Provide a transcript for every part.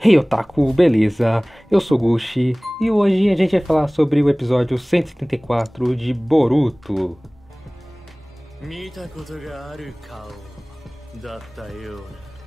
Hey Otaku, beleza? Eu sou Gushi e hoje a gente vai falar sobre o episódio 174 de Boruto.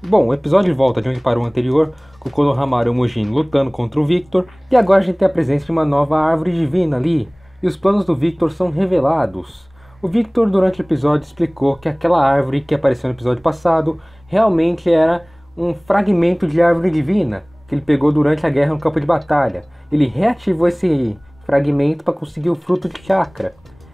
Bom, o episódio volta de onde parou o anterior, com Konohamaru e Mujin lutando contra o Victor, e agora a gente tem a presença de uma nova árvore divina ali, e os planos do Victor são revelados. O Victor, durante o episódio, explicou que aquela árvore que apareceu no episódio passado realmente era um fragmento de árvore divina que ele pegou durante a guerra no campo de batalha. Ele reativou esse fragmento para conseguir o fruto de chakra.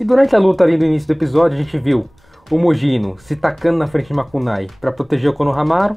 E durante a luta ali no início do episódio, a gente viu o Mujino se tacando na frente de Makunai para proteger o Konohamaru,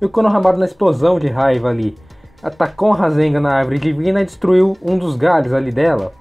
e o Konohamaru na explosão de raiva ali atacou a Rasengan na árvore divina e destruiu um dos galhos ali dela.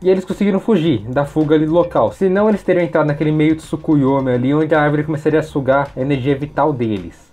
E eles conseguiram fugir da fuga ali do local. Senão eles teriam entrado naquele meio de Tsukuyomi ali, onde a árvore começaria a sugar a energia vital deles.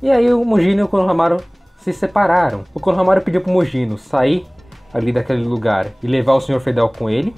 E aí o Mujino e o Konohamaru se separaram. O Konohamaru pediu pro Mujino sair ali daquele lugar e levar o Sr. Fedel com ele.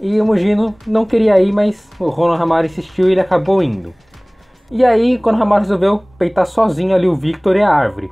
E o Mujino não queria ir, mas o Konohamaru insistiu e ele acabou indo. E aí, Konohamaru resolveu peitar sozinho ali o Victor e a árvore.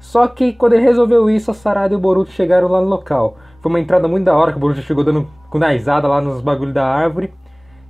Só que quando ele resolveu isso, a Sarada e o Boruto chegaram lá no local. Foi uma entrada muito da hora que o Boruto chegou dando kunazada lá nos bagulhos da árvore.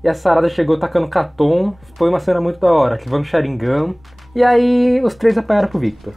E a Sarada chegou tacando Katon. Foi uma cena muito da hora, ativando Sharingan. E aí os três apanharam pro Victor.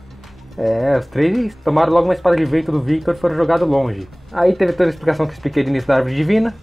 É, os três tomaram logo uma espada de vento do Victor e foram jogados longe. Aí teve toda a explicação que expliquei no início da árvore divina.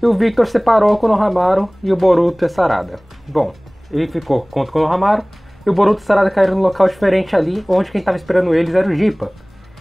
E o Victor separou com o Nohamaru e o Boruto e a Sarada. Bom, ele ficou contra o Konohamaru e o Boruto e a Sarada caíram num local diferente ali, onde quem estava esperando eles era o Jipa.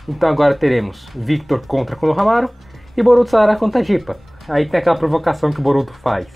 Então agora teremos Victor contra Konohamaru e Boruto e Sarada contra Jipa. Aí tem aquela provocação que o Boruto faz.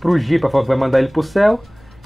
Pro Jipa fala que vai mandar ele pro céu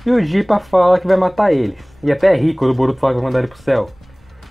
e o Jipa fala que vai matar eles. E até é rico quando o Boruto fala que vai mandar ele pro céu.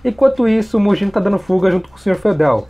Enquanto isso, o Mujin tá dando fuga junto com o Sr. Feudal.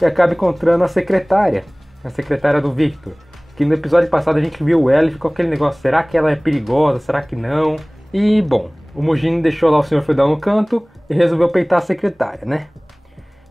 E acaba encontrando a secretária, a secretária do Victor. Que no episódio passado a gente viu ela e ficou aquele negócio, será que ela é perigosa, será que não? E bom, o Mujin deixou lá o Sr. Feudal no canto e resolveu peitar a secretária, né?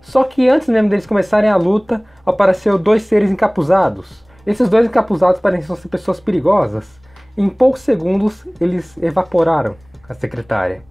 Só que antes mesmo deles começarem a luta, apareceu dois seres encapuzados. Esses dois encapuzados parecem ser pessoas perigosas. Em poucos segundos, eles evaporaram a secretária.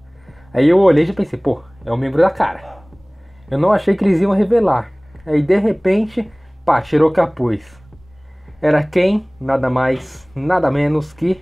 Aí eu olhei e pensei, pô, é o membro da cara. Eu não achei que eles iam revelar. Aí de repente, pá, tirou o capuz. Era quem? Nada mais, nada menos que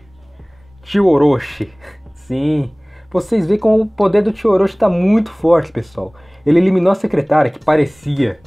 Tio Orochi. Sim, vocês veem como o poder do Tio Orochi está muito forte, pessoal. Ele eliminou a secretária, que parecia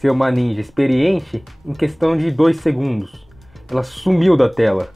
ser uma ninja experiente, em questão de dois segundos. Ela sumiu da tela.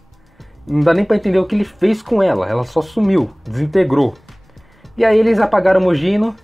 Não dá nem para entender o que ele fez com ela, ela só sumiu, desintegrou. E aí eles apagaram o Mojino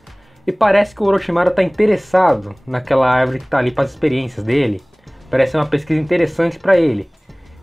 e parece que o Orochimaru está interessado naquela árvore que está ali para as experiências dele. Parece uma pesquisa interessante para ele.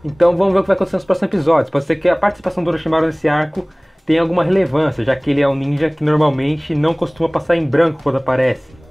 Então vamos ver o que vai acontecer nos próximos episódios. Pode ser que a participação do Orochimaru nesse arco tenha alguma relevância, já que ele é um ninja que normalmente não costuma passar em branco quando aparece.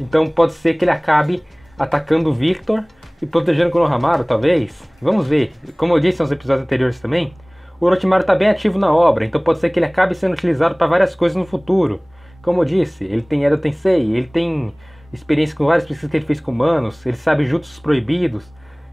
Então pode ser que ele acabe atacando o Victor e protegendo o Konohamaru, talvez. Vamos ver. Como eu disse nos episódios anteriores também, o Orochimaru está bem ativo na obra, então pode ser que ele acabe sendo utilizado para várias coisas no futuro. Como eu disse, ele tem Edo Tensei, ele tem experiência com várias pesquisas que ele fez com humanos, ele sabe jutsus proibidos.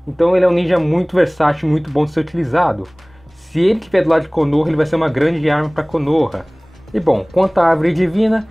Então ele é um ninja muito versátil, muito bom de ser utilizado. Se ele estiver do lado de Konoha, ele vai ser uma grande arma para Konoha. E bom, quanto à árvore divina,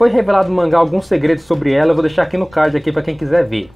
foi revelado no mangá alguns segredos sobre ela, eu vou deixar aqui no card aqui para quem quiser ver.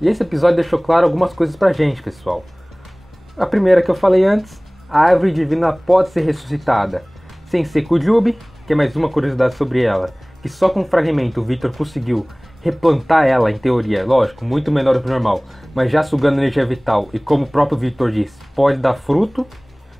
E esse episódio deixou claro algumas coisas pra gente, pessoal. A primeira que eu falei antes, a árvore divina pode ser ressuscitada, sem ser Kujubi, que é mais uma curiosidade sobre ela, que só com um fragmento o Victor conseguiu replantar ela em teoria, lógico, muito menor do que o normal, mas já sugando energia vital e como o próprio Victor disse, pode dar fruto,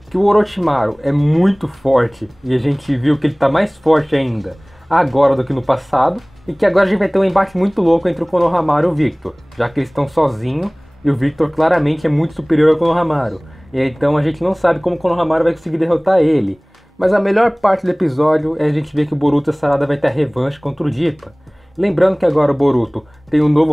que o Orochimaru é muito forte e a gente viu que ele está mais forte ainda agora do que no passado, e que agora a gente vai ter um embate muito louco entre o Konohamaru e o Victor, já que eles estão sozinhos e o Victor claramente é muito superior ao Konohamaru. E então a gente não sabe como o Konohamaru vai conseguir derrotar ele. Mas a melhor parte do episódio é a gente ver que o Boruto e a Sarada vai ter a revanche contra o Jipa. Lembrando que agora o Boruto tem um novo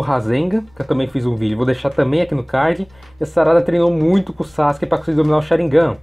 Rasengan, que eu também fiz um vídeo, vou deixar também aqui no card. E a Sarada treinou muito com o Sasuke para conseguir dominar o Sharingan.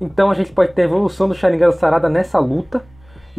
Então a gente pode ter a evolução do Sharingan da Sarada nessa luta.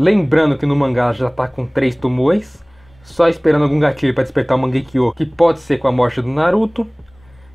Lembrando que no mangá já tá com 3 Tomoes, só esperando algum gatilho para despertar o Mangekyo, que pode ser com a morte do Naruto.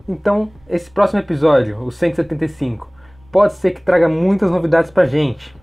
Então, esse próximo episódio, o 175, pode ser que traga muitas novidades pra gente.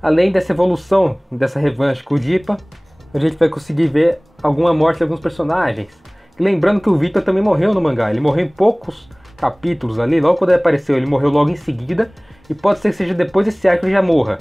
Além dessa evolução, dessa revanche com o Dipa, a gente vai conseguir ver alguma morte de alguns personagens. Lembrando que o Victor também morreu no mangá, ele morreu em poucos capítulos ali, logo quando ele apareceu, ele morreu logo em seguida, e pode ser que seja depois desse arco ele já morra.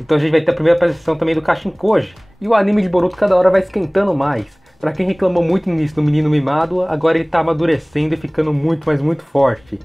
Então a gente vai ter a primeira aparição também do Kashin Koji. E o anime de Boruto cada hora vai esquentando mais. Pra quem reclamou muito início do menino mimado, agora ele tá amadurecendo e ficando muito, mas muito forte.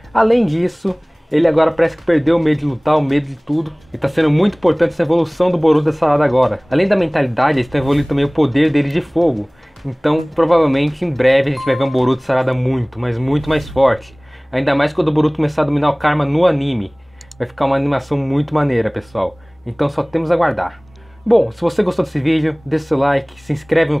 Além disso, ele agora parece que perdeu o medo de lutar, o medo de tudo. E tá sendo muito importante essa evolução do Boruto dessa lado agora. Além da mentalidade, ele está evoluindo também o poder dele de fogo. Então, provavelmente, em breve a gente vai ver um Boruto Sarada muito, mas muito mais forte. Ainda mais quando o Boruto começar a dominar o Karma no anime. Vai ficar uma animação muito maneira, pessoal. Então só temos a aguardar. Bom, se você gostou desse vídeo, deixa seu like, se inscreve no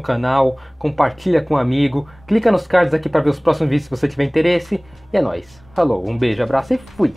canal, compartilha com um amigo, clica nos cards aqui para ver os próximos vídeos se você tiver interesse. E é nóis. Falou, um beijo, abraço e fui!